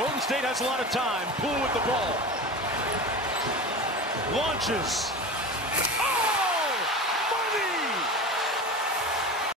Golden State has a lot of time. Poole with the ball. Launches.